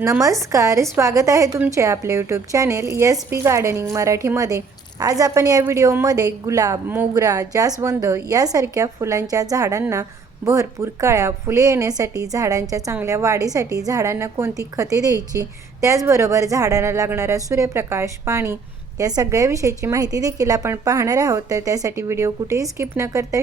नमस्कार स्वागत आहे तुमचे आपले YouTube channel S P gardening मराठीमध्ये. आज आपण या व्हिडिओमध्ये गुलाब मोगरा जास्वंद यासारख्या फुलांच्या झाडांना भरपूर कळ्या फुले येण्यासाठी झाडांच्या चांगल्या वाढीसाठी झाडांना कोणती खते द्यायची त्याचबरोबर झाडांना लागणारा सूर्यप्रकाश पाणी या सगळ्याविषयीची माहिती देखील आपण पाहणार आहोत. तर त्यासाठी व्हिडिओ कुठेही स्किप न करता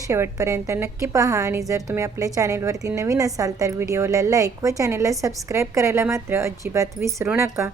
शेवटपर्यंत नक्की पहा. आणि जर तुम्ही आपल्या चॅनेलवरती नवीन असाल तर व्हिडिओला लाईक व चॅनेलला सबस्क्राईब करायला मात्र अजिबात विसरू नका.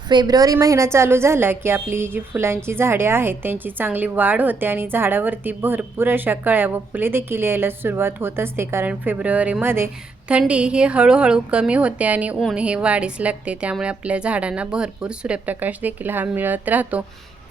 फेब्रुवारी महिना चालू झाला की आपली जी फुलांची झाडे आहेत त्यांची चांगली वाढ होते आणि झाडावरती भरपूर अशा कळ्या व फुले देखील यायला सुरुवात होत असते. कारण फेब्रुवारीमध्ये थंडी ही हळूहळू कमी होते आणि ऊन हे वाढीस लागते. त्यामुळे आपल्या झाडांना भरपूर सूर्यप्रकाश देखील हा मिळत राहतो.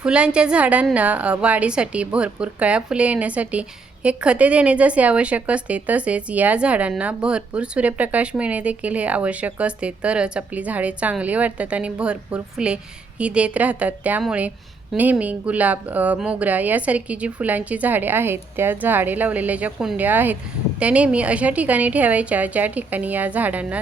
फुलांच्या झाडांना वाढीसाठी भरपूर कळ्या फुले येण्यासाठी हे खते देणे जसे आवश्यक असते तसेच या झाडांना भरपूर सूर्यप्रकाश मिळणे देखील हे आवश्यक असते. तरच आपली झाडे चांगली वाढतात आणि भरपूर फुले ही देत राहतात. त्यामुळे नेहमी गुलाब मोगरा यासारखी जी फुलांची झाडे आहेत त्या झाडे लावलेल्या ज्या कुंड्या आहेत त्या नेहमी अशा ठिकाणी ठेवायच्या ज्या ठिकाणी या झाडांना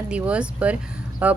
दिवसभर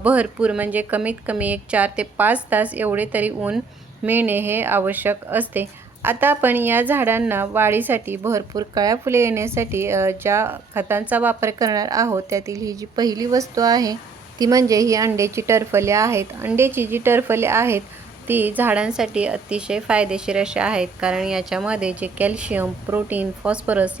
भरपूर म्हणजे कमीत कमी एक चार ते पाच तास एवढे तरी ऊन मिळणे हे आवश्यक असते. आता आपण या झाडांना वाढीसाठी भरपूर कळ्या फुले येण्यासाठी ज्या खतांचा वापर करणार आहोत त्यातील ही जी पहिली वस्तू आहे ती म्हणजे ही अंड्याची टरफले आहेत. अंड्याची जी टरफले आहेत ती झाडांसाठी अतिशय फायदेशीर असे आहेत. कारण याच्यामध्ये जे कॅल्शियम प्रोटीन फॉस्फरस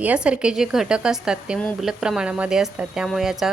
यासारखे जे घटक असतात ते मुबलक प्रमाणामध्ये असतात. त्यामुळे याचा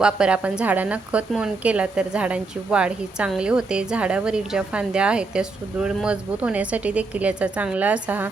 वापर आपण झाडांना खत म्हणून केला तर झाडांची वाढ ही चांगली होते. झाडावरील ज्या फांद्या आहेत त्या सुदृढ मजबूत होण्यासाठी देखील याचा चांगला असा हा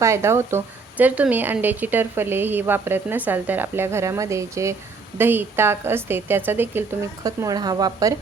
फायदा होतो. जर तुम्ही अंड्याची टरफले ही वापरत नसाल तर आपल्या घरामध्ये जे दही ताक असते त्याचा देखील तुम्ही खत म्हणून हा वापर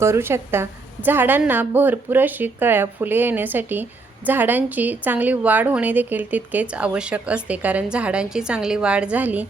करू शकता. झाडांना भरपूर अशी कळ्या फुले येण्यासाठी झाडांची चांगली वाढ होणे देखील तितकेच आवश्यक असते. कारण झाडांची चांगली वाढ झाली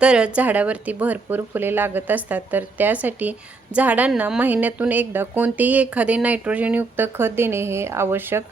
तरच झाडावरती भरपूर फुले लागत असतात. तर त्यासाठी झाडांना महिन्यातून एकदा कोणतेही एखादे नायट्रोजनयुक्त खत देणे हे आवश्यक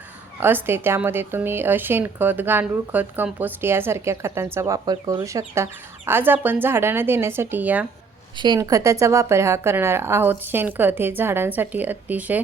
असते. त्यामध्ये तुम्ही शेणखत गांडूळ खत कंपोस्ट यासारख्या खतांचा वापर करू शकता. आज आपण झाडांना देण्यासाठी या शेणखताचा वापर हा करणार आहोत. शेणखत हे झाडांसाठी अतिशय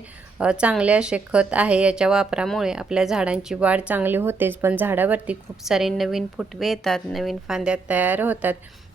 चांगले असे खत आहे. याच्या वापरामुळे आपल्या झाडांची वाढ चांगली होतेच. पण झाडावरती खूप सारे नवीन फुटवे येतात नवीन फांद्या तयार होतात.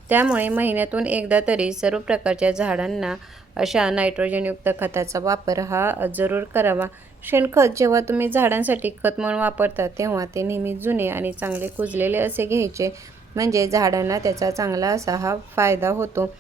त्यामुळे महिन्यातून एकदा तरी सर्व प्रकारच्या झाडांना अशा नायट्रोजनयुक्त खताचा वापर हा जरूर करावा. शेणखत जेव्हा तुम्ही झाडांसाठी खत म्हणून वापरता तेव्हा ते नेहमी जुने आणि चांगले कुजलेले असे घ्यायचे. म्हणजे झाडांना त्याचा चांगला असा हा फायदा होतो.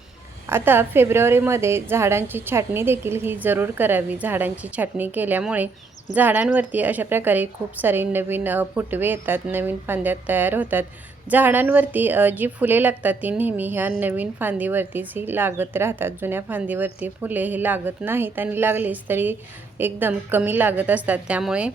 आता फेब्रुवारीमध्ये झाडांची छाटणी देखील ही जरूर करावी. झाडांची छाटणी केल्यामुळे झाडांवरती अशा प्रकारे खूप सारे नवीन फुटवे येतात नवीन फांद्या तयार होतात. झाडांवरती जी फुले लागतात ती नेहमी ह्या नवीन फांदीवरतीच ही लागत राहतात जुन्या फांदीवरती फुले ही लागत नाहीत आणि लागलीच तरी एकदम कमी लागत असतात. त्यामुळे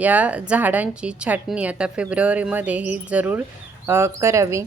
या झाडांची छाटणी आता फेब्रुवारीमध्ये ही जरूर करावी.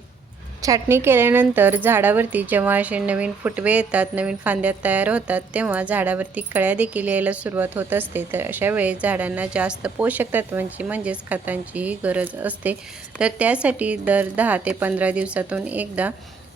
छाटणी केल्यानंतर झाडावरती जेव्हा असे नवीन फुटवे येतात नवीन फांद्या तयार होतात तेव्हा झाडावरती कळ्या देखील यायला सुरुवात होत असते. तर अशा वेळी झाडांना जास्त पोषक तत्वांची म्हणजेच खतांचीही गरज असते. तर त्यासाठी दर दहा ते पंधरा दिवसातून एकदा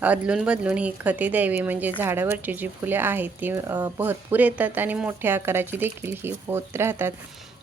अदलून बदलून ही खते द्यावी. म्हणजे झाडावरची जी फुले आहेत ती भरपूर येतात आणि मोठ्या आकाराची देखील ही होत राहतात.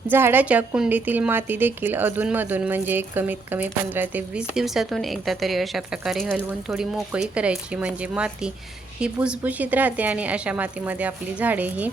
झाडाच्या कुंडीतील माती देखील अधूनमधून म्हणजे कमीत कमी पंधरा ते वीस दिवसातून एकदा तरी अशा प्रकारे हलवून थोडी मोकळी करायची. म्हणजे माती ही भुसभुशीत राहते आणि अशा मातीमध्ये आपली झाडे ही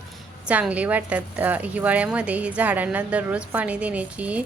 चांगली वाटतात हिवाळ्यामध्ये ही झाडांना दररोज पाणी देण्याची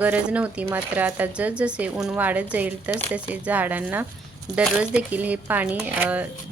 गरज नव्हती. मात्र आता जसजसे ऊन वाढत जाईल तस तसे झाडांना दररोज देखील हे पाणी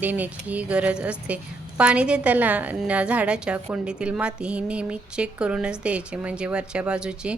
देण्याची गरज असते. पाणी देताना झाडाच्या कुंडीतील माती ही नेहमी चेक करूनच द्यायची. म्हणजे वरच्या बाजूची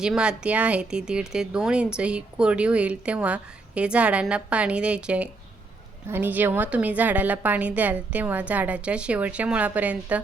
जी माती आहे ती दीड ते दोन इंच ही कोरडी होईल तेव्हा हे झाडांना पाणी द्यायचे. आहे आणि जेव्हा तुम्ही झाडाला पाणी द्याल तेव्हा झाडाच्या शेवटच्या मुळापर्यंत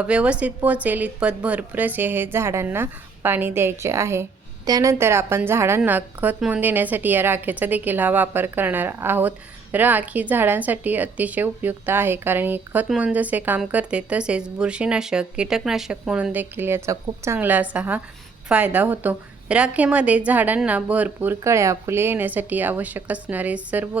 व्यवस्थित पोहोचेल इतपत भरपूर असे हे झाडांना पाणी द्यायचे आहे. त्यानंतर आपण झाडांना खत म्हणून देण्यासाठी या राखेचा देखील हा वापर करणार आहोत. राख ही झाडांसाठी अतिशय उपयुक्त आहे कारण ही खत म्हणून जसे काम करते तसेच बुरशीनाशक कीटकनाशक म्हणून देखील याचा खूप चांगला असा हा फायदा होतो. राखेमध्ये झाडांना भरपूर कळ्या फुले येण्यासाठी आवश्यक असणारे सर्व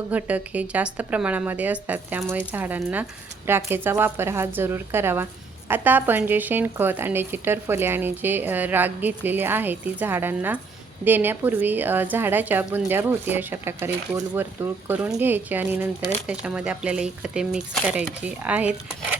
घटक हे जास्त प्रमाणामध्ये असतात त्यामुळे झाडांना राखेचा वापर हा जरूर करावा. आता आपण जे शेणखत अंड्याची टरफले आणि जे राख घेतलेली आहे ती झाडांना देण्यापूर्वी झाडाच्या बुंद्याभोवती अशा प्रकारे गोल वर्तुळ करून घ्यायचे आणि नंतरच त्याच्यामध्ये आपल्याला ही खते मिक्स करायची आहेत.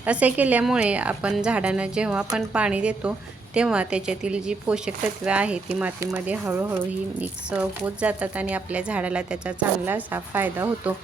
असे केल्यामुळे आपण झाडांना जेव्हा आपण पाणी देतो तेव्हा त्याच्यातील जी पोषक तत्वे आहे ती मातीमध्ये हळूहळू ही मिक्स होत जातात आणि आपल्या झाडाला त्याचा चांगला असा फायदा होतो.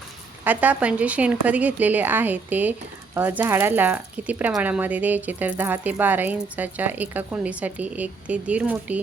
आता आपण जे शेणखत घेतलेले आहे ते झाडाला किती प्रमाणामध्ये द्यायचे? तर दहा ते बारा इंचाच्या एका कुंडीसाठी एक ते दीड मोठी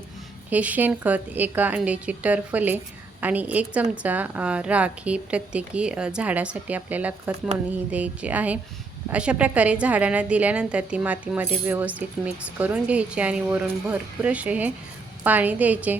हे शेणखत एका अंड्याची टरफले आणि एक चमचा राख ही प्रत्येकी झाडासाठी आपल्याला खत म्हणूनही द्यायची आहे. अशा प्रकारे झाडांना दिल्यानंतर ती मातीमध्ये व्यवस्थित मिक्स करून घ्यायची आणि वरून भरपूर असे हे पाणी द्यायचे.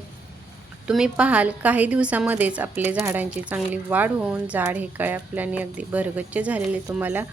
तुम्ही पाहाल काही दिवसामध्येच आपले झाडांची चांगली वाढ होऊन झाड हे कळ्यापल्याने अगदी भरगच्च झालेले तुम्हाला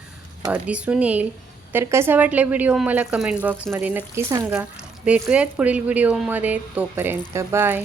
दिसून येईल. तर कसा वाटला व्हिडिओ? मला कमेंट बॉक्समध्ये नक्की सांगा. भेटूयात पुढील व्हिडिओमध्ये तोपर्यंत बाय